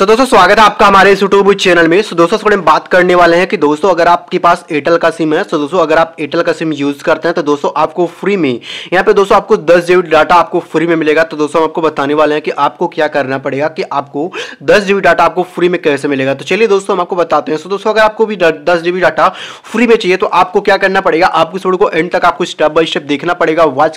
सो दोस्तों, स्वागत है आपका हमारे इस यूट्यूब चैनल में। सो दोस्तों थोड़े बात करने वाले हैं कि दोस्तों, अगर आपके पास एयरटेल का सिम है सो दोस्तों, अगर आप एयरटेल का सिम यूज़ करते हैं तो दोस्तों, आपको फ्री में, यहाँ पे दोस्तों, आपको दस जीबी डाटा आपको फ्री में मिलेगा। तो दोस्तों, हम आपको बताने वाले हैं कि आपको क्या करना पड़ेगा, कि आपको दस जीबी डाटा आपको फ्री में कैसे मिलेगा। तो चलिए दोस्तों, हम आपको बताते हैं। सो दोस्तों, अगर आपको भी दस जीबी डाटा फ्री में चाहिए तो आपको क्या करना पड़ेगा? आपको इस को एंड तक आपको स्टेप बाय स्टेप देखना पड़ेगा वॉच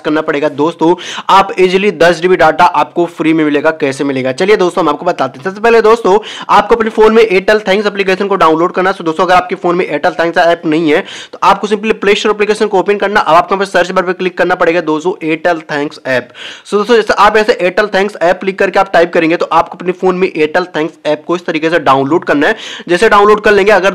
करना पड़ेगा। दोस्तों, आप इजिली दस डाटा आपको फ्री में मिलेगा, कैसे मिलेगा? चलिए दोस्तों, हम आपको बताते हैं। सबसे पहले दोस्तों, आपको अपने फ़ोन में एयरटेल थैंक्स एप्लीकेशन को डाउनलोड करना है। दोस्तों, अगर आपके फ़ोन में एयरटेल थैंक्स ऐप नहीं है तो आपको सिंपली प्ले स्टोर एप्लीकेशन को ओपन करना। अब आपको सर्च बार पर क्लिक करना पड़ेगा दोस्तों एयरटेल थैंक्स ऐप सो दोस्तों, जैसे आप ऐसे एयरटेल थैंक्स ऐप क्लिक करके आप टाइप करेंगे तो आपको अपने फ़ोन में एयरटेल थैंक्स ऐप को इस तरीके से डाउनलोड करना है। जैसे डाउनलोड कर लेंगे, अगर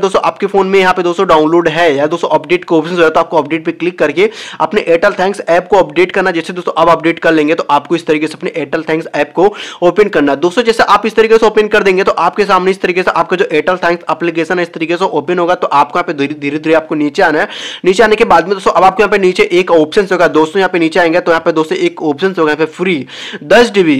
दोस्तों आपके फ़ोन में यहाँ पे दोस्तों डाउनलोड है या दोस्तों अपडेट का ऑप्शन है तो आपको अपडेट पे क्लिक करके अपने एयरटेल थैंक्स ऐप को अपडेट करना। जैसे दोस्तों अब अपडेट कर लेंगे तो आपको इस तरीके से अपने एयरटेल थैंक्स ऐप को ओपन करना दोस्तों, जैसे आप इस तरीके से ओपन कर देंगे तो आपके सामने इस तरीके से आपका जो एयरटेल थैंक्स एप्लीकेशन है, इस तरीके से ओपन होगा तो आपको यहाँ पे धीरे धीरे आपको नीचे आना है। नीचे आने के बाद में, दोस्तों, अब आपको यहाँ पे नीचे एक ऑप्शन होगा। दोस्तों, यहाँ पे नीचे आएँगे तो यहाँ पे दोस्तों एक ऑप्शन होगा, यहाँ पे फ्री दस जीबी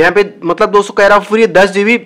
यहाँ पे मतलब दोस्तों, कह रहा हूँ फ्री दस जीबी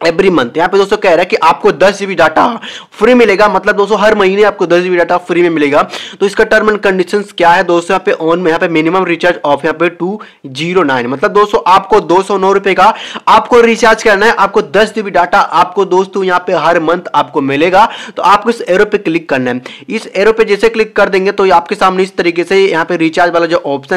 एवरी मंथ यहाँ पे दोस्तों कह रहा है कि आपको दस जीबी डाटा फ्री मिलेगा मतलब दोस्तों हर महीने आपको दस जीबी डाटा फ्री में मिलेगा। तो इसका टर्म एंड कंडीशन क्या है दोस्तों यहाँ पे ऑन में, यहाँ पे मिनिमम रिचार्ज ऑफ़ यहाँ पे टू ज़ीरो नाइन मतलब दोस्तों आपको दो सौ नौ रुपए का आपको रिचार्ज करना है, आपको दस जीबी डाटा आपको दोस्तों यहाँ पे हर मंथ आपको मिलेगा। तो आपको इस एरो पे क्लिक करना है। इस एरो पे जैसे क्लिक कर देंगे तो आपके सामने इस तरीके से यहाँ पे रिचार्ज वाला जो ऑप्शन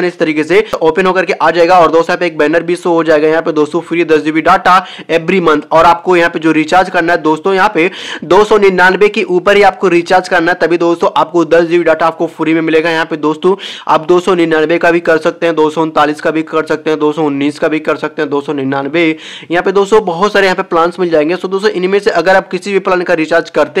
है, इस तरीके से ओपन होकर के आ जाएगा। और दोस्तों यहाँ पे एक बैनर भी शो हो जाएगा। यहाँ पे दोस्तों फ्री दस जीबी डाटा एवरी मंथ और आपको यहाँ पे जो रिचार्ज करना है, दोस्तों, यहाँ पे दो सौ निन्यानवे के ऊपर ही आपको रिचार्ज करना है, तभी दोस्तों आपको दस जीबी डाटा आपको फ्री में मिलेगा यहाँ पे। दोस्तों, आप दो सौ निन्यानवे का भी कर सकते हैं, दो सौ उनतालीस का भी कर सकते हैं, दो सौ उन्नीस का भी कर सकते हैं, दो सौ निन्यानवे। यहाँ पे दोस्तों बहुत सारे यहाँ पे प्लान मिल जाएँगे। तो दोस्तों, इनमें से अगर आप किसी भी प्लान का रिचार्ज करते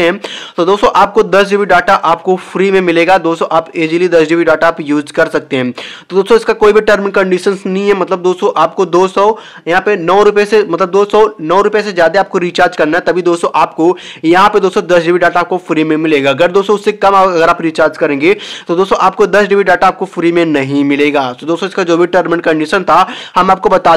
हैं तो दोस्तों आपको दस जीबी डाटा आपको फ्री में मिलेगा। दोस्तों, आप इजिली दस जीबी डाटा आप यूज़ कर सकते हैं। तो दोस्तों, इसका कोई भी टर्म कंडीशन नहीं है। मतलब दोस्तों, आपको दो सौ यहाँ पे नौ रुपए से मतलब दो सौ नौ रुपए से ज़्यादा आपको रिचार्ज करना है, तभी दोस्तों आपको यहाँ पे दोस्तों दस जीबी डाटा आपको फ्री में मिलेगा। अगर दोस्तों उससे कम अगर आप रिचार्ज करेंगे तो दोस्तों आपको दस जीबी डाटा आपको फ्री में नहीं मिलेगा। तो दोस्तों इसका जो भी टर्म एंड कंडीशन था, हम आपको बता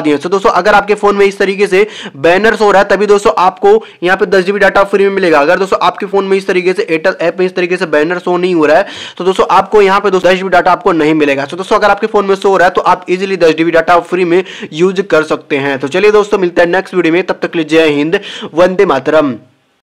दिए। तो दोस्तों अगर आपके फ़ोन में इस तरीके से बैनर हो रहा है, तभी दोस्तों आपको यहाँ पे दस जीबी डाटा फ्री में मिलेगा। अगर दोस्तों आपके फ़ोन में इस तरीके से एयरटेल ऐप में इस तरीके से बैनर शो नहीं हो रहा है तो दोस्तों आपको यहाँ पे दस जीबी डाटा आपको नहीं मिलेगा। तो दोस्तों अगर आपके फ़ोन में शो हो रहा है तो आप इजिली दस जीबी डाटा फ्री में यूज़ कर सकते हैं। तो चलिए दोस्तों मिलते हैं नेक्स्ट वीडियो में, तब तक लीजिए హింద్ వందే మాతరం